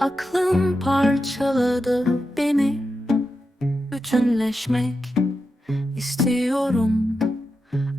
Aklım parçaladı beni. Bütünleşmek istiyorum.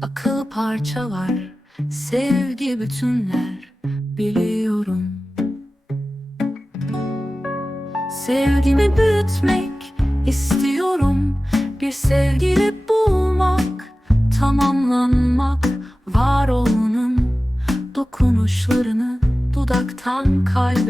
Akıl parçalar Sevgi bütünler Biliyorum. Sevgimi büyütmek istiyorum. Bir sevgili bulmak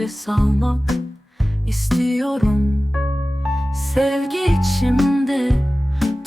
Kalbe salmak istiyorum. Sevgi içimde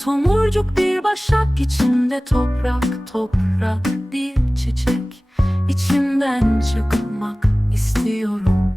Tomurcuk bir başak içimde Toprak toprak bir çiçek İçimden çıkmak istiyorum.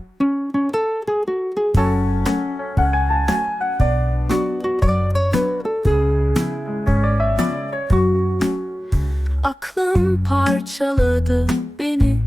Aklım parçaladı beni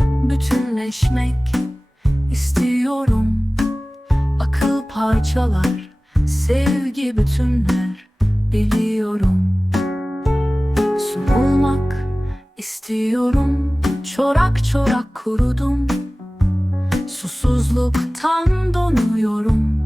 Bütünleşmek istiyorum. Akıl parçalar Sevgi bütünler Biliyorum. Sunulmak istiyorum. Çorak çorak kurudum. Susuzluktan donuyorum.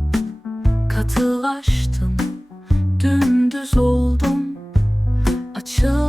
Katılaştım Dümdüz oldum. Açılmak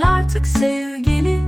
Gel artık sevgili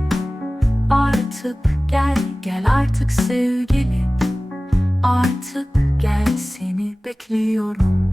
Artık gel gel artık sevgili Artık gel seni bekliyorum.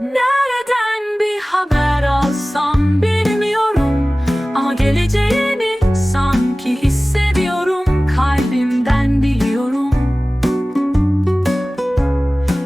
Nereden bir haber alsam bilmiyorum Ama geleceğini sanki hissediyorum Kalbimden biliyorum.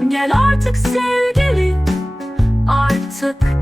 Gel artık sevgili Artık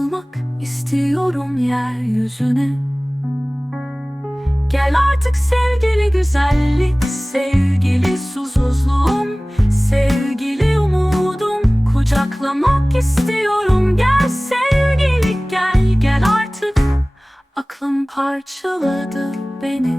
Açılmak istiyorum yeryüzüne. Gel artık sevgili güzellik Sevgili susuzluğum Sevgili umudum. Kucaklamak istiyorum Gel sevgili gel gel artık. Aklım parçaladı beni.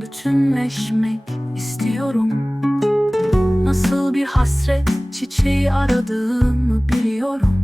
Bütünleşmek istiyorum. Nasıl bir hasret çiçeği aradığımı biliyorum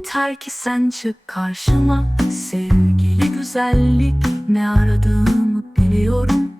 Yeter ki sen çık karşıma. Sevgili güzellik ne aradığımı biliyorum.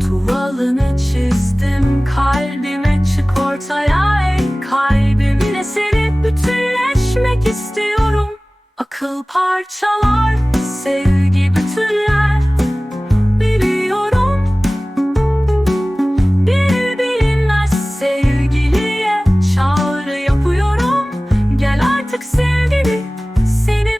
Tuvalını çizdim kalbime çık ortaya ey Kalbimle seni bütünleşmek istiyorum. Akıl parçalar sevgi bütünler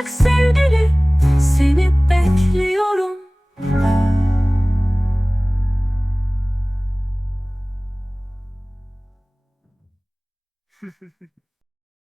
artık sevgili Seni bekliyorum.